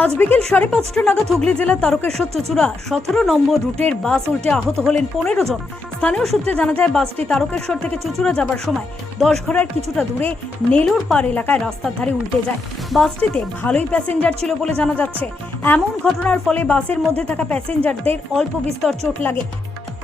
আজ বিকেল সাড়ে পাঁচটা নাগাদ হুগলি জেলার তারকেশ্বর চুচুড়া সতেরো নম্বর রুটের বাস উল্টে আহত হলেন পনেরো জন। স্থানীয় সূত্রে জানা যায়, বাসটি তারকেশ্বর থেকে চুচুড়া যাবার সময় দশ ঘরের কিছুটা দূরে নেলোর পাড় এলাকায় রাস্তার ধারে উল্টে যায়। বাসটিতে ভালোই প্যাসেঞ্জার ছিল বলে জানা যাচ্ছে। এমন ঘটনার ফলে বাসের মধ্যে থাকা প্যাসেঞ্জারদের অল্প বিস্তর চোট লাগে।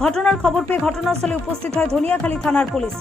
ঘটনার খবর পেয়ে ঘটনাস্থলে উপস্থিত হয় ধনিয়াখালী থানার পুলিশ।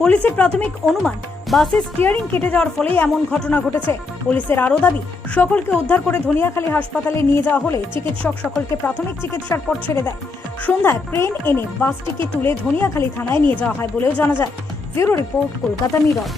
পুলিশের প্রাথমিক অনুমান বাসের স্টিয়ারিং কেটে যাওয়ার ফলেই এমন ঘটনা ঘটেছে পুলিশের আরও দাবি সকলকে উদ্ধার করে ধনিয়াখালী হাসপাতালে নিয়ে যাওয়া হলে চিকিৎসক সকলকে প্রাথমিক চিকিৎসার পর ছেড়ে দেয় সন্ধ্যায় ক্রেন এনে বাসটিকে তুলে ধনিয়াখালী থানায় নিয়ে যাওয়া হয় বলেও জানা যায় ব্যুরো রিপোর্ট কলকাতা মিরর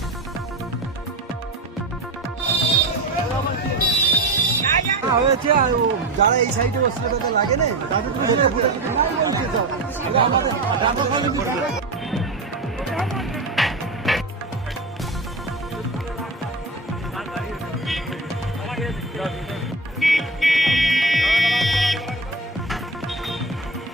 হয়েছে আর যারা এই সাইডে লাগে না তাদের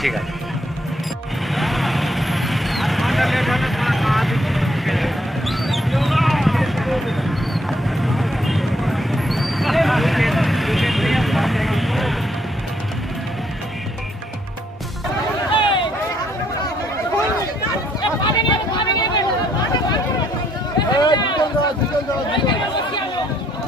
ঠিক আছে।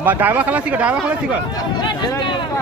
বা ড্রাইভার খেলা শিখো ড্রাইভার খেলা শিখো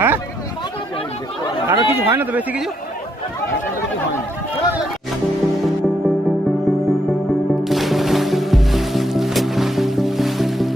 হ্যাঁ কারো কিছু হয় না তো বেশি কিছু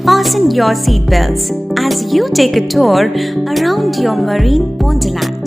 Fasten your seatbelts as you take a tour around your marine wonderland.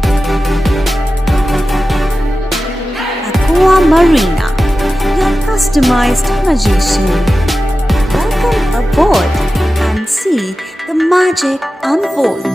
Marina, your customized magician. Welcome aboard and see the magic unfold.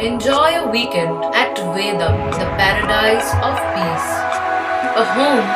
Enjoy a weekend at Vedam, the paradise of peace. A home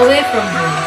away from home.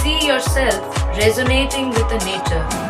See yourself resonating with the nature.